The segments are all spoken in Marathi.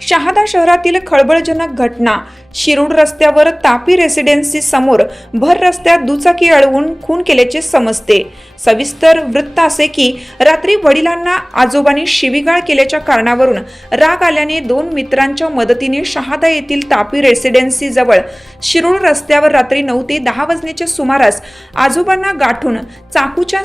शहादा शहरातील खळबळजनक घटना. शिरूड रस्त्यावर तापी रेसिडेन्सी समोर भर रस्त्यात दुचाकी अडवून खून केल्याचे समजते. सविस्तर वृत्त असे की रात्री वडिलांना आजोबांनी शिवीगाळ केल्याच्या कारणावरून राग आल्याने दोन मित्रांच्या मदतीने शहादा येथील तापी रेसिडेन्सी जवळ शिरूड रस्त्यावर रात्री नऊ ते दहा वाजण्याच्या सुमारास आजोबांना गाठून चाकूच्या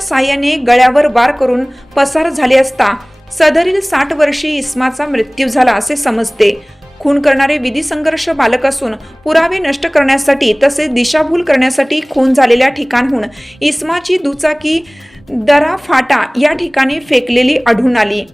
साह्याने गळ्यावर वार करून पसार झाले असता सदरील साठ वर्षीय इस्माचा मृत्यू झाला असे समजते. खून करणारे विधी संघर्ष बालक असून पुरावे नष्ट करण्यासाठी तसेच दिशाभूल करण्यासाठी खून झालेल्या ठिकाणहून इस्माची दुचाकी दरा फाटा या ठिकाणी फेकलेली आढळून आली.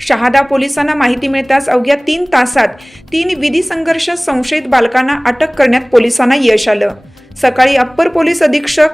शहादा पोलिसांना माहिती मिळताच अवघ्या तीन तासात तीन विधी संघर्ष संशयित बालकांना अटक करण्यात पोलिसांना यश आलं. सकाळी अप्पर पोलीस अधीक्षक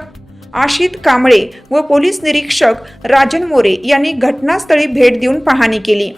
आशित कांबळे व पोलीस निरीक्षक राजन मोरे यांनी घटनास्थळी भेट देऊन पाहणी केली.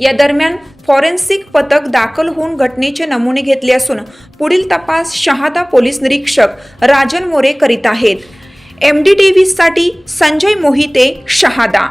या दरम्यान फॉरेन्सिक पथक दाखल होऊन घटनेचे नमुने घेतले असून पुढील तपास शहादा पोलीस निरीक्षक राजन मोरे करीत आहेत. एम डी टी व्हीसाठी संजय मोहिते शहादा.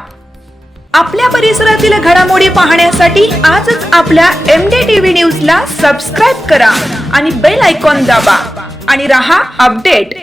आपल्या परिसरातील घडामोडी पाहण्यासाठी आजच आपल्या एम डी टी व्ही न्यूजला सबस्क्राईब करा आणि बेल आयकॉन दाबा आणि रहा अपडेट.